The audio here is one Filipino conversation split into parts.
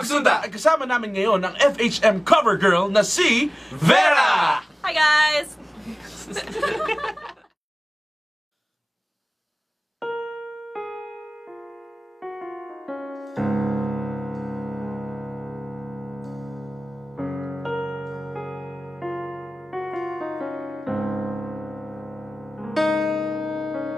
Rob Sunda! Kasama namin ngayon ang FHM cover girl na si Vera! Hi guys!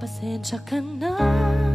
Pasensya ka na.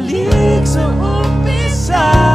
leagues are umpisa.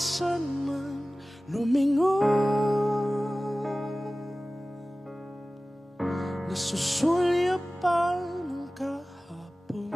saan man lumingon Nasusulya pa ng kahapon.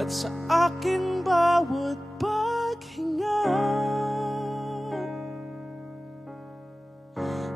At sa akin bawat paghinga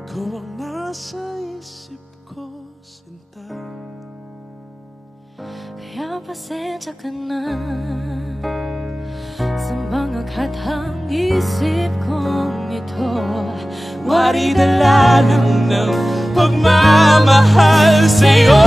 Ikaw ang nasa isip ko, sinta Kaya pasensya ka na. At ang isip kong ito Waridala lang ng pagmamahal sa'yo.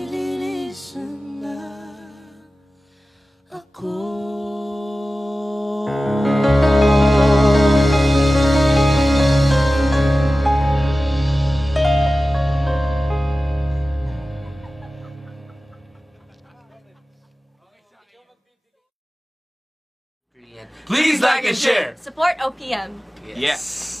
Please like and share. Support OPM. Yes.